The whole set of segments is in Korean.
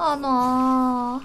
아, 안 와.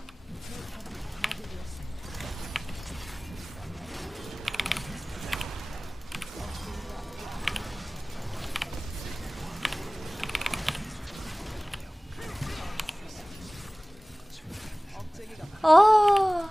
아.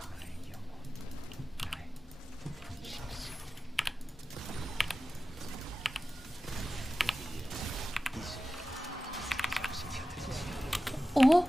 어?